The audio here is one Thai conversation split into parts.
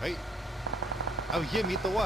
เฮ้ยเอาเฮียมีตัว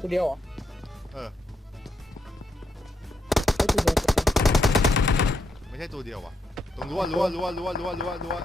ตัวเดียวเหรอเออไอ้ตัวเดียวไม่ใช่ตัวเดียวว่ะตรงรั้วรั้วรั้วรั้วรั้วรั้วรั้ว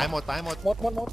ายหมดตายหมดหมดหมดหมด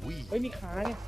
โอ้ยเฮ้ยมีขาเนี่ย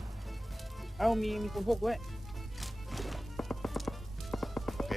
เอ้ามีมีคนพกด้วยโอเค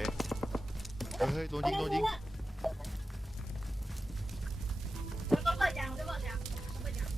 เฮ้ยเฮ้ยโดนยิงโดนยิงแล้วก็เปิดยังจะเปิดยังเปิดยัง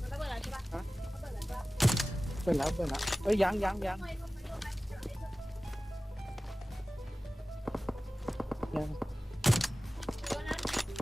มันจะเปิดแล้วใช่ปะเปิดแล้วใช่ปะเปิดแล้วเปิดแล้วเอ้ยยังยังยัง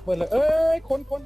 เปิดเลย เอ้ยคนคน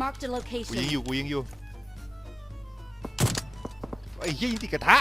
Marked a กูยิง location. อยู่กูยิงอยู่ไอ้เหี้ยยิงติดกระทะ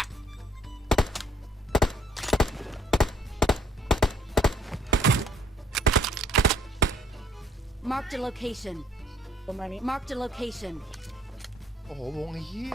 Marked a location. ต้นไม้นี้ Marked a location. โอ้โหวงไอ้เหี้ย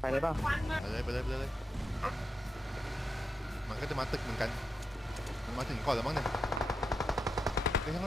ไปเลยป่ะควันมาไปเลยไปเลยไปเลยมันก็จะมาตึกเหมือนกันมันมาถึงก่อนแล้วมั้งเนี่ยไอ้ยข้าง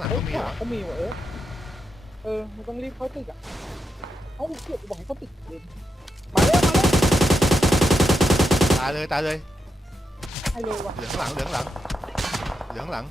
หลังเอ้ก็ยมีขเหรวาอก็มีว่ะเออเออมันต้องรีบเข้าตึกอะเอ้าเกือบบอกให้เข้าตึกเลยมาแล้วมาแล้วตายเลยตายเลยให้เร็วว่ะเหลืองหลังเหลืองหลัง เหลืองหลัง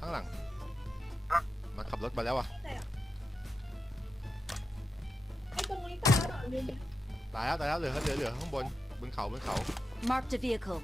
ข้างหลัง มันขับรถมาแล้วอะ ไอ้ตรงนี้ตายแล้วเหรอลืม ตายแล้วตายแล้วเหลือเหลือเหลือข้างบนบนเขาบนเขา Marked a vehicle.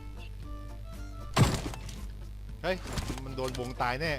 มันโดนวงตายแน่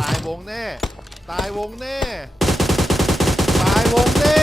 ตายวงแน่ ตายวงแน่ ตายวงแน่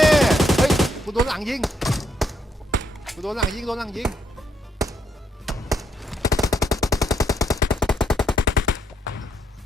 เฮ้ย กูโดนหลังยิง กูโดนหลังยิง โดนหลังยิง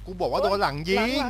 กูบอกว่าโดนหลังยิง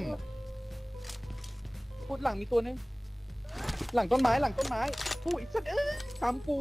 พูดหลังมีตัวนึง หลังต้นไม้หลังต้นไม้ผู้อีกสัตว์เอ้ยตามกู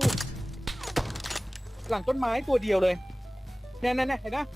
หลังต้นไม้ตัวเดียวเลยเนี่ยเนี่ยเนี่ยเห็นนะ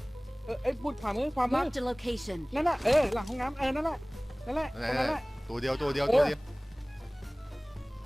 เออไอ้ยพูดขวามือขวามือ Marked a location. นั่นน่ะเออหลังห้องน้ำเออนั่นแหละนั่นแหละตรงนั้นแหละ ตัวเดียวตัวเดียวตัวเดียว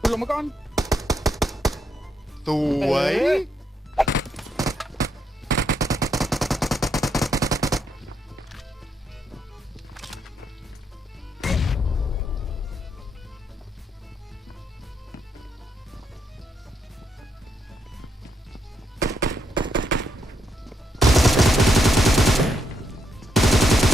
คุณลงมาก่อน สวย เออ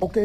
โอเ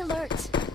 Alert.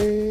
เ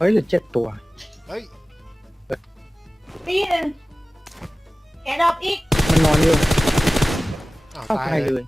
เฮ้ยเหลือเจ็ดตัว เฮ้ยปีหนึ่งแกดอกอีกมันนอนอยู่อ้าวเข้าตายไปเลเลยย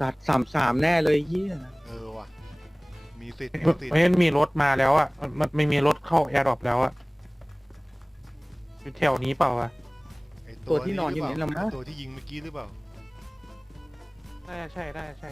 ตัดสามสามแน่เลยเยี่ยเออว่ะมีสิทธิ์มีสิทธิ์ไม่มีรถมาแล้วอะ มันมันไม่มีรถเข้าแอร์ดรอปแล้วอะอยู่แถวนี้เปล่าวะไอ้ตัวที่นอนอยู่หรืนี่เปละล่ามั้ง ตัวที่ยิงเมื่อกี้หรือเปล่าน่าจะใช่น่าจะใช่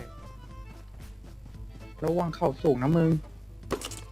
ระวังเข่าสูงนะมึง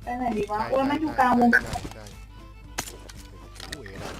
ไปไหนดีวะใช่โอ้ยมันอยู่ใช่กลางวงใช่ใช่โอ้โหเอ๋นะ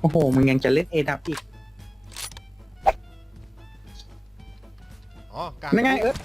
โอ้โห มึงยังจะเล่นเอดับอีกอ๋อกลางนั่นไงเอิร์ธ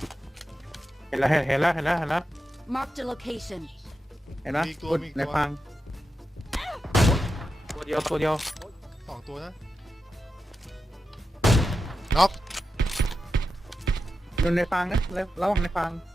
เห็นแล้วเห็นแล้วเห็นแล้วเห็นแล้ว Marked a location. เห็นไหมมีอีกตัวกดมีอีกในตัวฟังตัวเดียวตัวเดียวสองตัวนะน็อกโดนในฟังนะแล้วระวังในฟังที่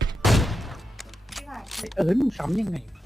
ไหนไอ้เอิร์ธมึงซ้ำยังไงวะ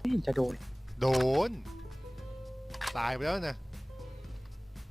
ไม่เห็นจะโดนโดน ตายไปแล้วนะ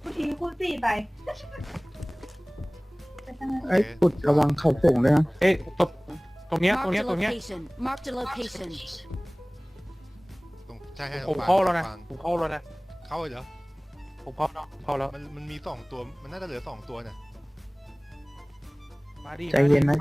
กูทิ้งคูณสี่ไปไปทางนั้นไอ้ยกุดระวังเข่าสูงด้วยนะเอ๊ะตรงตรงเนี้ยตรง Marked เนี้ย a ตรงเนี้ย location. Marked a location. ตรงใช่ใช่ผมตรงเข้าแล้วนะ ฟังผมเข้าแล้วนะ เข้าเลยเหรอผมเข้าแล้วเข้าแล้ว มันมันมีสองตัว มันน่าจะเหลือสองตัวน่ะมาดิใจเย็นนะ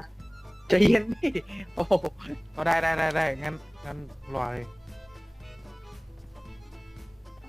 ใจเย็นดิโอ้โหก็ได้ได้ได้ได้งั้นงั้นรอเลย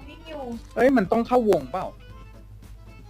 วิ่งอยู่เอ้ยมันต้องเข้าวงเปล่า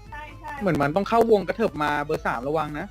ใช่ใช่เหมือนมันต้องเข้าวงกระเถิบมาเบอร์สามระวังนะ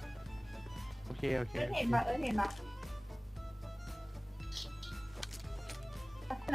โอเคโอเคเออเห็นปะเออเห็นปะ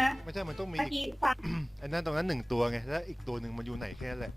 นะไม่ใช่มันต้องมีเมื่ออีก กี้ฟังอันนั้นตรงนั้นหนึ่งตัวไง แล้วอีกตัวหนึ่งมันอยู่ไหนแค่นั้นแหละ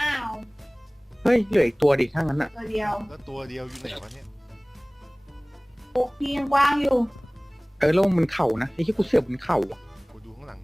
อ้าวเฮ้ยเหลืออีกตัวดิถ้างั้นอะ ตัวเดียว แล้วตัวเดียวอยู่ไหนวะเนี่ย ปกพี่ยังกว้างอยู่เออแล้วมันเข่านะไอ้ที่กูเสียบบนเข่าอะกูดูข้างหลัง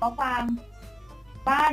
ก็ฟังบ้าน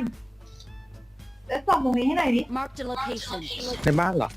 แล้วส่องตรงนี้ให้หน่อยดิ Marked a location. ในบ้านเหรอ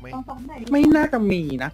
ไม่ต้องส่องให้หน่อยดิไม่น่าจะมีนะ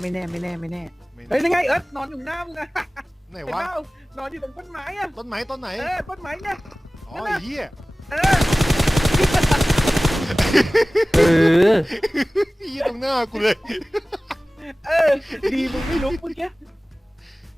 ไม่แน่ไม่แน่ไม่แน่ไม่เฮ้ยยังไงเอิร์ธนอนอยู่หน้ามึงอะไหนเห็นวะเปล่านอนอยู่ตรงต้นไม้อะต้นไม้ต้นไหนเออต้นไม้เนี่ย อ๋อนั่นไอ้น่ะเหี้ยเออ เออไอ้เหี้ยตรงหน้ากูเลยเออ ดีมึงไม่ลุกเมื่อกี้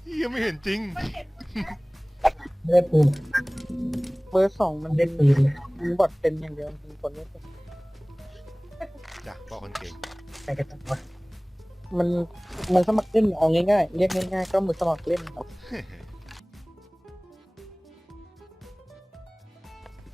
เหี้ยไม่เห็นจริงไม่ได้ปืนเบอร์สองมันเล่นปืนมึงบอดเป็นอย่างเดียวมึงคนนี้เป็นจ้ะบอกคนเก่งใครกันวะมันมันสมัครเล่นเอาง่ายๆเรียกง่ายๆก็มือสมัครเล่นครับ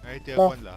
ไอ้เจอคนเหรอ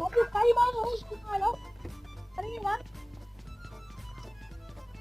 เออโอ้ยใกล้บ้านเลยตายแล้วอันนี้วะ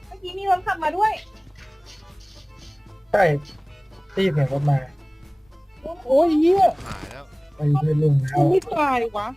เมื่อกี้มีรถขับมาด้วยใช่ที่เสียงรถมาโอ้ยเหี้ยหายแล้วไปเพื่อนลุงแล้วไม่ตายวะ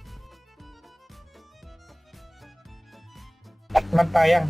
มันตายยัง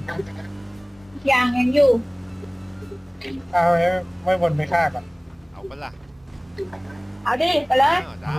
ยางยังอยู่เอาไว้ไม่วนไปฆ่าก่อนเอาปะล่ะ เอาดิไปเลย อ้าวได้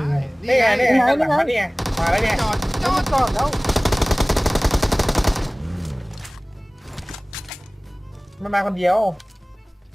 นี่ไงนี่ไงนี่ไงนี่ไงมาแล้วเนี่ยจอดจจออดดก่อนแล้ว มันมาคนเดียว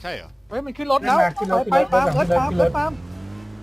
ใช่เหรอเฮ้ยมันขึ้นรถแล้ว ขึ้นรถไปขึ้นรถปาล์มขึ้เอิร์นธรถปาล์มขึ้นรถเอิร์ธปาล์ม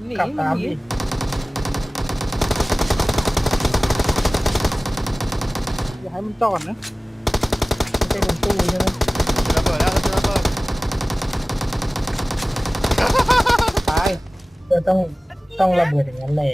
หนีขับมัตานมหนีดิอย่าให้มันจอดนะไม่ใช่บนตู้ใช่ไหม ระเบิดแล้วระเบิด ตาย ก็ต้องต้องระเบิดอย่างนั้นแหละ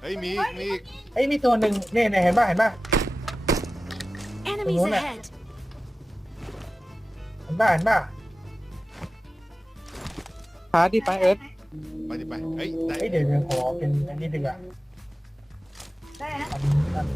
เฮ้ยมีมีอีกเอ้ยมีตัวหนึ่งเนี่ยเนี่ยเห็นป่ะเห็นป่ะ Enemies Đúng rồi. ahead. เห็นป่ะเห็นป่ะพาดิไปเอิร์ธไปดิไปเฮ้ยได้เอ้ยเดี๋ยวเดี๋ยวขอเป็นอันนี้ดีกว่าได้นะอันนี้อัน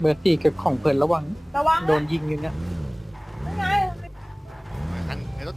เบอร์สี่เก็บของเพลินระวัง ระวังโดนยิงอยู่เนี่ย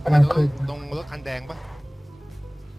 นั่นไงคันไอ้รถกำลังรถคืนตรงรถคันแดงปะ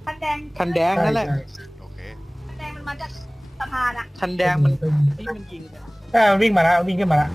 คันนแดงคันแดงนั่นแหละใช่โอเคคันแดงมันมาจากสะพานอะคันแดงมันที่มันยิงกันอ่าวิ่งมาแล้ววิ่งขึ้นมาแล้ว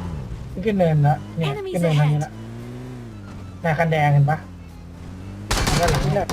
วิ่งขึ้นเนินแล้วเนี่ย Enemies ขึ้นเนินทางนี้แล้วหน้าคันแดงเห็นปะด้านหลังนี่แหละ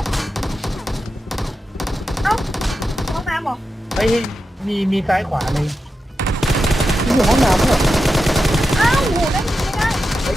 ห้องน้ำเหรอเฮ้ยมีมีซ้ายขวาเลยอยู่ห้องน้ำเหรออ้าวโหได้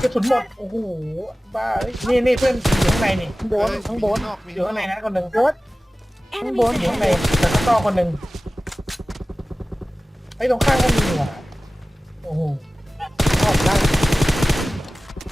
กระสุนหมด โอ้โห บ้าเฮ้ยนี่นี่เพื่อนอยู่ข้างในนี่ข้างบนเฮ้ยข้างบนมีนอกมีอยู่ข้างในนะคนหนึ่งรถ Enemies อยู่ข้างใน ahead! แต่ข้างนอกคนหนึ่งไอ้ยตรงข้างก็มีว่ะโอ้โหออกได้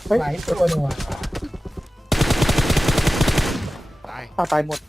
เฮ้ยหลายตัวนี่ว่ะตายตาตายหมด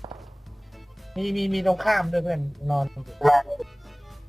มีมีมีตรงข้ามด้วยเพื่อนนอนอยู่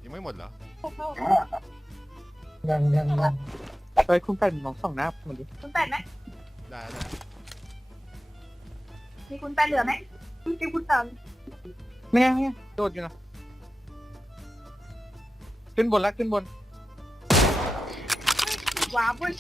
ยังไม่หมดเหรอพวกเขายังยังยัง เฮ้ยคุณแป้นลองส่องหน้ามันดิคุณแปดไหมได้ได้มีคุณแปดเหลือไหมมีคุณสามไม่ไงไม่ไงโดดอยู่นะ ขึ้นบนละขึ้นบน ว้าวเว้ย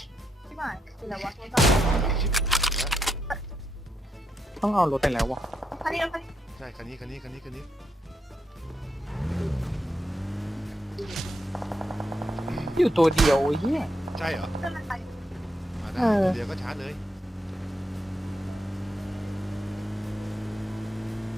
ที่ไหนคืออะไรวะต้องเอารถไปแล้ววะคันนี้คันนี้ใช่คันนี้คันนี้คันนี้คันนี้อยู่ตัวเดียวไอ้เฮีย ใช่เหรอเดินมันไปมาได้เออ เดี๋ยวก็ชาร์จเลย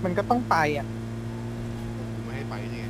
มันก็ต้องไปอะ กูไม่ให้ไปนี่ไง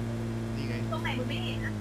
นี่ไงตรงไหนมึงไม่เห็นนะ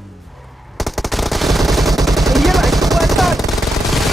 ไอ้เหี้ยหลายตัวจัด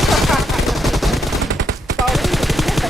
เปล่าไม่อยู่ที่ไหน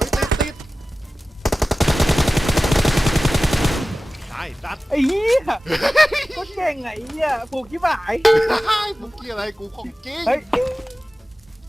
ติดติดตายตัดไอ้เหี้ยก็เก่ งไงไอ้เหี้ยผูกที่หมายมึงเกี่ยอะไรกูของจริงเฮ้ย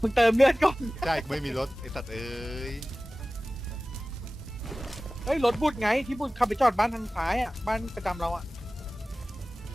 มึงเติมเลือดก่อนใช่กูไม่มีรถไอสัตว์เอ้ยเฮ้ยรถบุดไงที่บุดขับไปจอดบ้านทางซ้ายอะบ้านประจำเราอะ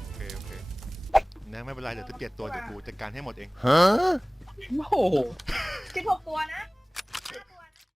โอเคโอเคนะไม่เป็นไรเดี๋ยวจะเปลี่ยนตัวเดี๋ยวกูจัดการให้หมดเอง โอ้โห สิบหกตัวนะ